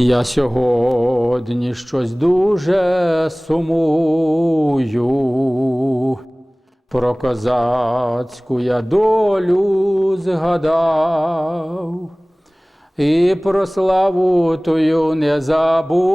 Я сьогодні щось дуже сумую. Про козацьку я долю згадав, і про славу тую незабутню,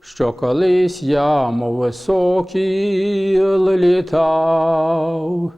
що колись я, мов високий, літав.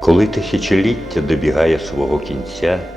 Коли тисячоліття добігає свого кінця,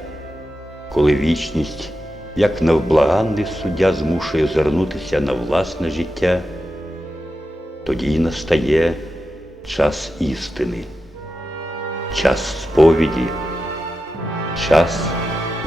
коли вічність, як невблаганний суддя, змушує звернутися на власне життя, тоді й настає час істини, час сповіді, час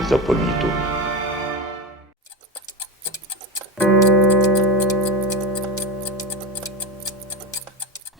заповіту.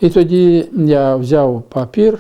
І тоді я взяв папір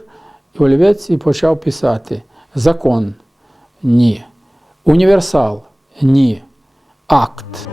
олівець і почав писати закон ні. Універсал ні. Акт.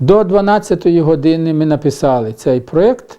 До 12-ї години ми написали цей проєкт,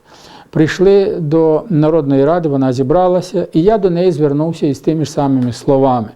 прийшли до Народної ради, вона зібралася, і я до неї звернувся із тими ж самими словами.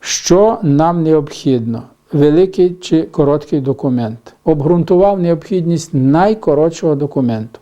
Що нам необхідно? Великий чи короткий документ. Обґрунтував необхідність найкоротшого документу.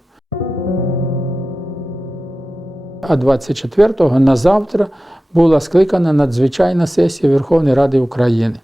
А 24-го на завтра була скликана надзвичайна сесія Верховної Ради України.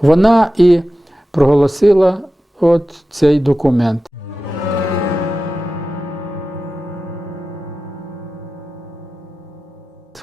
Вона і проголосила от цей документ.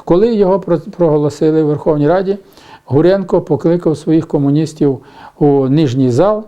Коли його про- проголосили в Верховній Раді, Гуренко покликав своїх комуністів у нижній зал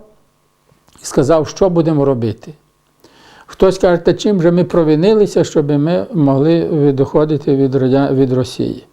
і сказав, що будемо робити. Хтось каже, та чим же ми провинилися, щоб ми могли відходити від Росії.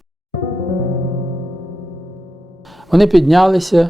Вони піднялися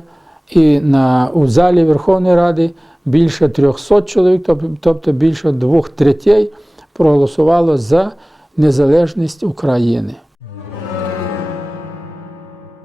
і на, у залі Верховної Ради більше 300 чоловік, тобто більше двох третей, проголосувало за незалежність України.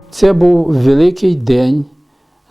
Це був великий день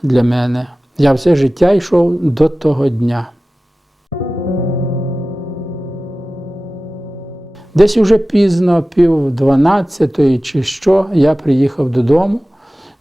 для мене. Я все життя йшов до того дня. Десь уже пізно, пів дванадцятої чи що, я приїхав додому.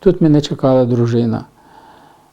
Тут мене чекала дружина.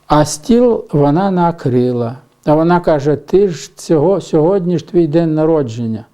А стіл вона накрила. А вона каже: ти ж цього, сьогодні ж твій день народження.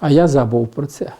А я забув про це.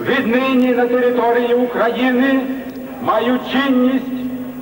Віднині на території України мають чинність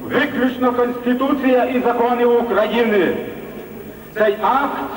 виключно Конституція і закони України. Цей акт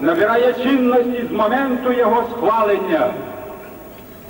набирає чинності з моменту його схвалення.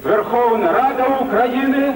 Верховна Рада України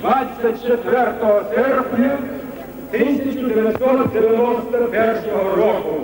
24 серпня 1991 року.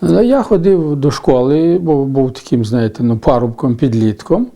Ну, Я ходив до школи, бо був таким, знаєте, ну, парубком, підлітком.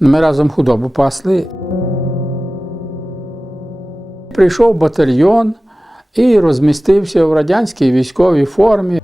Ми разом худобу пасли. Прийшов батальйон і розмістився в радянській військовій формі.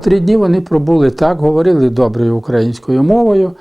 Три дні вони пробули так, говорили доброю українською мовою,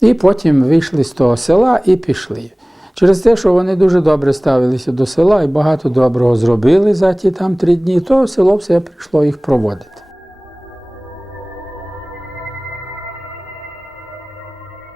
і потім вийшли з того села і пішли. Через те, що вони дуже добре ставилися до села і багато доброго зробили за ті там три дні, то село все прийшло їх проводити.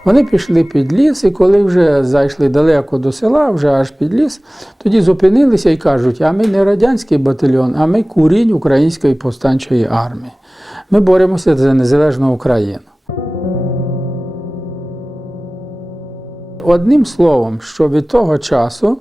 Вони пішли під ліс, і коли вже зайшли далеко до села, вже аж під ліс, тоді зупинилися і кажуть: а ми не радянський батальйон, а ми курінь Української повстанчої армії. Ми боремося за незалежну Україну. Одним словом, що від того часу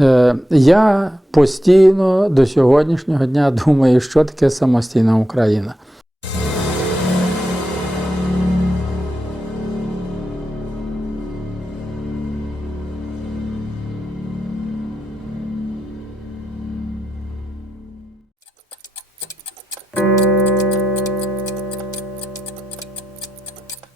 е, я постійно до сьогоднішнього дня думаю, що таке самостійна Україна.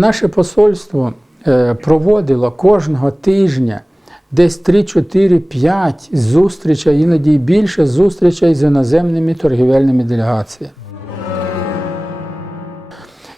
Наше посольство е, проводило кожного тижня десь 3, 4, 5 зустрічей, іноді більше зустрічей з іноземними торгівельними делегаціями.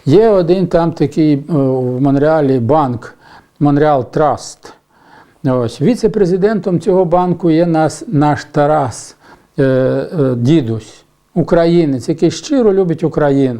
Є один там такий е, в Монреалі банк Монреал Траст. Віце-президентом цього банку є нас, наш Тарас, е, дідусь, українець, який щиро любить Україну.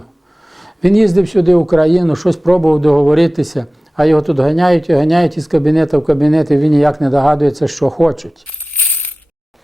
Він їздив сюди в Україну, щось пробував договоритися, а його тут ганяють і ганяють із кабінету в кабінет, і він ніяк не догадується, що хочуть.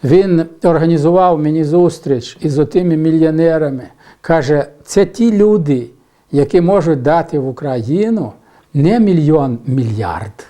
Він організував мені зустріч із отими мільйонерами. Каже, це ті люди, які можуть дати в Україну не мільйон мільярд.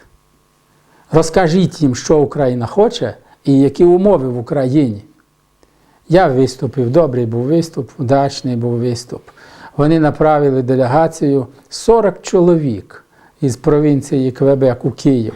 Розкажіть їм, що Україна хоче і які умови в Україні. Я виступив, добрий був виступ, удачний був виступ. Вони направили делегацію 40 чоловік із провінції Квебек у Київ.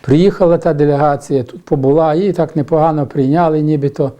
Приїхала та делегація, тут побула, її так непогано прийняли, нібито.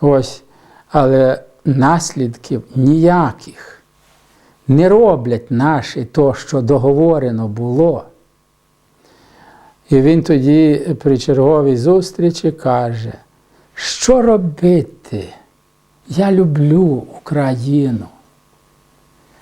Ось. Але наслідків ніяких не роблять наші то, що договорено було. І він тоді при черговій зустрічі каже, що робити? Я люблю Україну.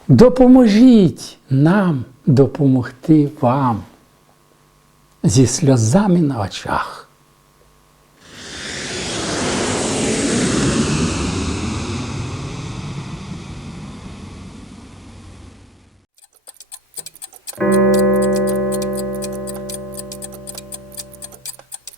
Допоможіть нам допомогти вам зі сльозами на очах.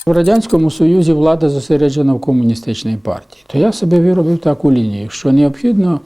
В Радянському Союзі влада зосереджена в комуністичній партії. То я собі виробив таку лінію, що необхідно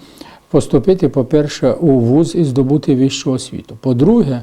поступити, по-перше, у вуз і здобути вищу освіту. По-друге,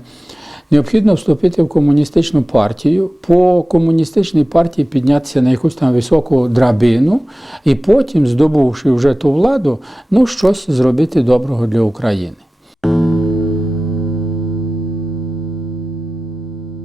необхідно вступити в комуністичну партію, по комуністичній партії піднятися на якусь там високу драбину, і потім, здобувши вже ту владу, ну щось зробити доброго для України.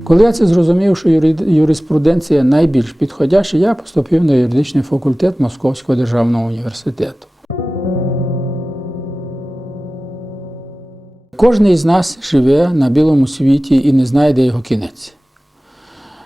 Коли я це зрозумів, що юри- юриспруденція найбільш підходяща, я поступив на юридичний факультет Московського державного університету. Кожен із нас живе на білому світі і не знає, де його кінець.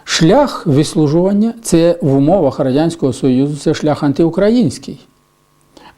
Шлях вислужування це в умовах Радянського Союзу це шлях антиукраїнський.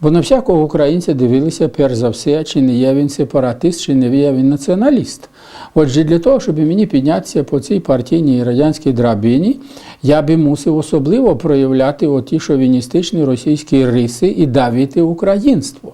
Бо на всякого українця дивилися перш за все, чи не є він сепаратист, чи не є він націоналіст. Отже, для того, щоб мені піднятися по цій партійній радянській драбині, я би мусив особливо проявляти оті шовіністичні російські риси і давити українство.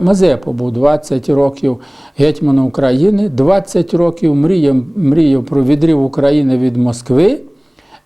Мазепа був 20 років гетьманом України, 20 років мріяв, мріяв про відрив України від Москви.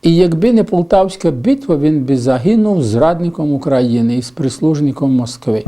І якби не Полтавська битва, він би загинув зрадником України і з прислужником Москви.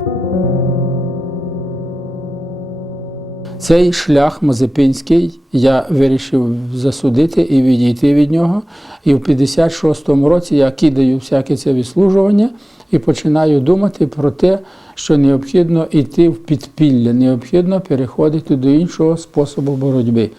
Цей шлях Мазепинський я вирішив засудити і відійти від нього. І в 56-му році я кидаю всяке це відслужування і починаю думати про те, що необхідно йти в підпілля, необхідно переходити до іншого способу боротьби.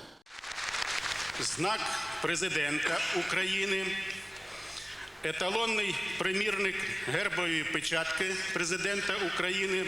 Знак президента України, еталонний примірник гербової печатки президента України,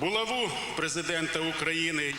булаву президента України.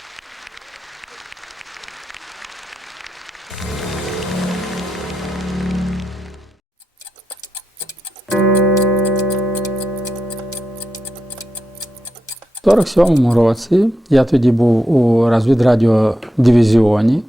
У 47-му році я тоді був у розвідрадіодивізіоні.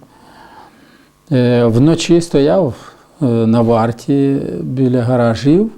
Е, Вночі стояв е, на варті біля гаражів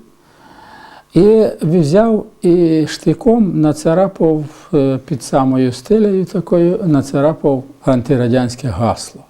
і взяв і штиком нацарапав е, під самою стелею такою, нацарапав антирадянське гасло.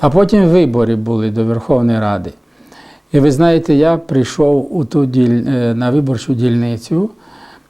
А потім вибори були до Верховної Ради. І ви знаєте, я прийшов у ту діль... на виборчу дільницю,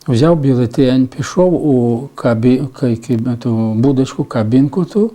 взяв бюлетень, пішов у кабі... ту будочку, кабінку ту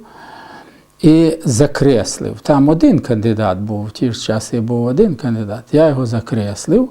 і закреслив. Там один кандидат був, в ті ж часи був один кандидат. Я його закреслив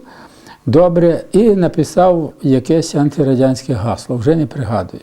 добре і написав якесь антирадянське гасло, вже не пригадую.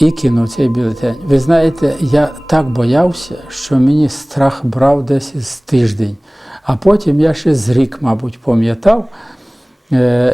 І кинув цей бюлетень. Ви знаєте, я так боявся, що мені страх брав десь з тиждень. А потім я ще з рік, мабуть, пам'ятав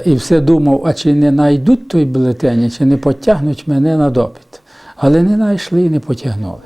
і все думав, а чи не знайдуть той бюлетень, чи не потягнуть мене на допит. Але не знайшли і не потягнули.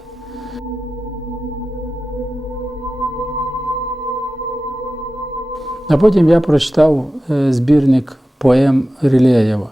А потім я прочитав е, збірник поем Рілеєва.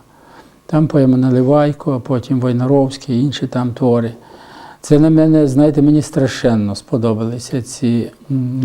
Там поема Наливайко, а потім Войнаровський, інші там твори. Це на мене, знаєте, мені страшенно сподобалися ці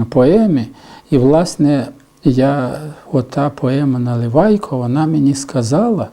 поеми. І, власне, я, ота поема Наливайко, вона мені сказала,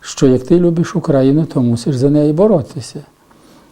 що як ти любиш Україну, то мусиш за неї боротися.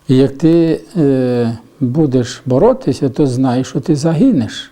І як ти е, будеш боротися, то знай, що ти загинеш.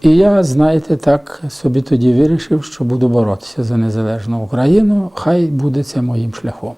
І я, знаєте, так собі тоді вирішив, що буду боротися за незалежну Україну, хай буде це моїм шляхом.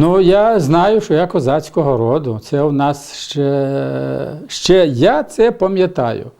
Ну, я знаю, що я козацького роду. Це у нас ще, ще я це пам'ятаю.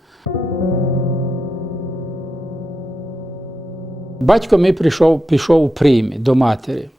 Батько мій прийшов, пішов у приймі до матері.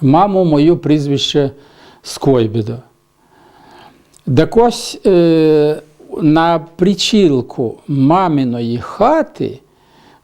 Маму мою прізвище Скойбідо. Так е, на причілку маминої хати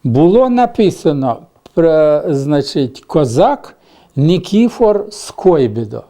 було написано, про, значить, козак Нікіфор Скойбідо.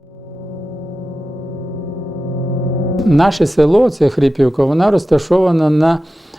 Наше село, це Хрипівка, вона розташована на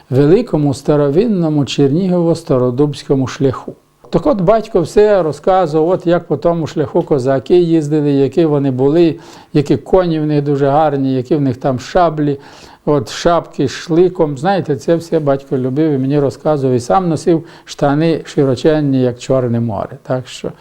великому старовинному Чернігово-Стародубському шляху. Так от батько все розказував, от як по тому шляху козаки їздили, які вони були, які коні в них дуже гарні, які в них там шаблі, от шапки з шликом. Знаєте, це все батько любив і мені розказував. І сам носив штани широченні, як Чорне море. Так що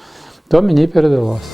то мені передалося.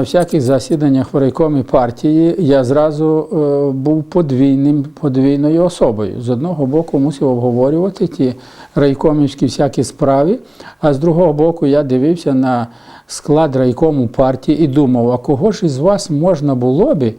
На всяких засіданнях в райкомі партії я зразу е, був подвійним, подвійною особою. З одного боку мусив обговорювати ті райкомівські всякі справи, а з другого боку я дивився на склад райкому партії і думав, а кого ж із вас можна було би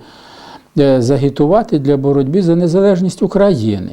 е, загітувати для боротьби за незалежність України?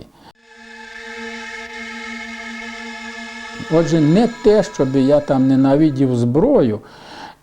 Отже, не те, щоб я там ненавидів зброю,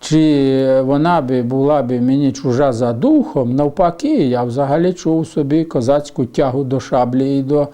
чи вона би була би мені чужа за духом, навпаки, я взагалі чув собі козацьку тягу до шаблі і до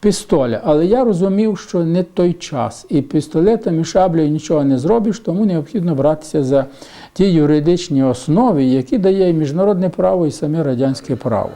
пістоля. Але я розумів, що не той час. І пістолетом і шаблею нічого не зробиш, тому необхідно братися за ті юридичні основи, які дає і міжнародне право, і саме радянське право.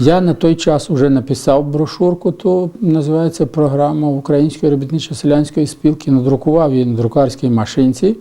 Я на той час вже написав брошурку, то називається програма Української робітничо-селянської спілки, надрукував її на друкарській машинці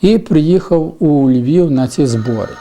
і приїхав у Львів на ці збори.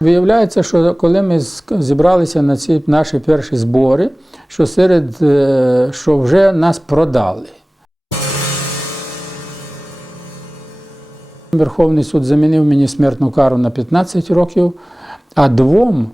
Виявляється, що коли ми зібралися на ці наші перші збори, що серед е, що вже нас продали. Верховний суд замінив мені смертну кару на 15 років, а двом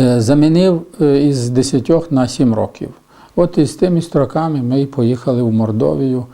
е, замінив е, із 10 на 7 років. От із тими строками ми поїхали в Мордовію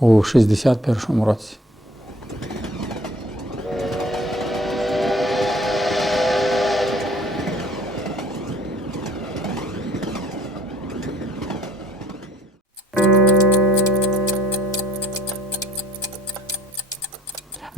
у 61-му році.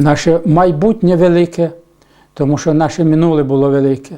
Наше майбутнє велике, тому що наше минуле було велике.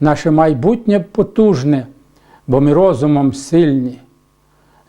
Наше майбутнє потужне, бо ми розумом сильні.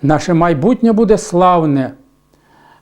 Наше майбутнє буде славне,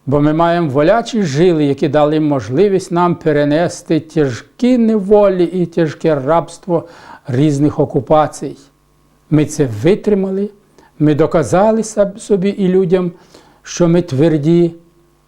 бо ми маємо волячі жили, які дали можливість нам перенести тяжкі неволі і тяжке рабство різних окупацій. Ми це витримали, ми доказали собі і людям, що ми тверді.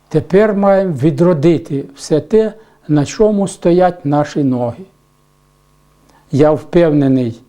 Тепер маємо відродити все те, на чому стоять наші ноги. Я впевнений,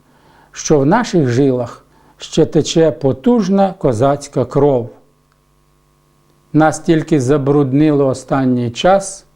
що в наших жилах ще тече потужна козацька кров. Нас тільки забруднило останній час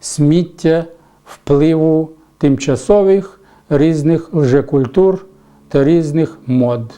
сміття впливу тимчасових різних лжекультур та різних мод.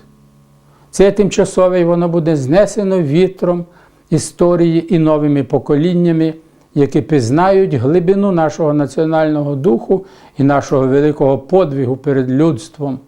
Це тимчасове воно буде знесено вітром історії і новими поколіннями, які пізнають глибину нашого національного духу і нашого великого подвигу перед людством.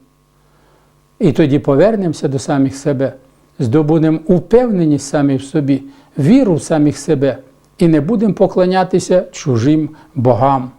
І тоді повернемося до самих себе, здобудемо упевненість самі в собі, віру в самих себе і не будемо поклонятися чужим богам.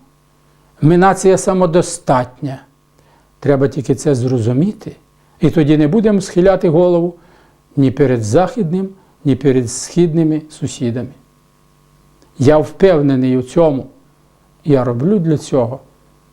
Ми нація самодостатня. Треба тільки це зрозуміти, і тоді не будемо схиляти голову ні перед західним, ні перед східними сусідами. Я впевнений у цьому. Я роблю для цього.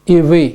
І ви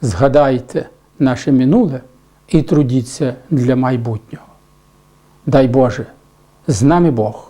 згадайте наше минуле і трудіться для майбутнього. Дай Боже, з нами Бог.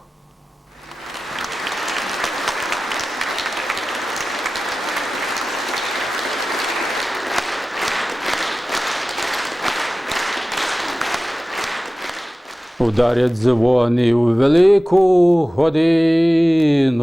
Ударять дзвони у велику годину.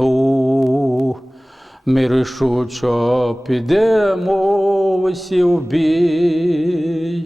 Ми рішучо підемо всі в бій.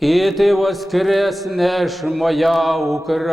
І ти воскреснеш, моя Україно,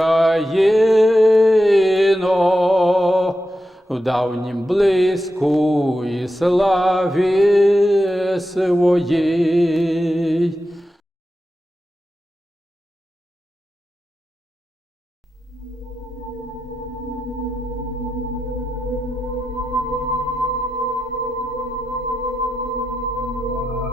в давнім блиску і славі своїй.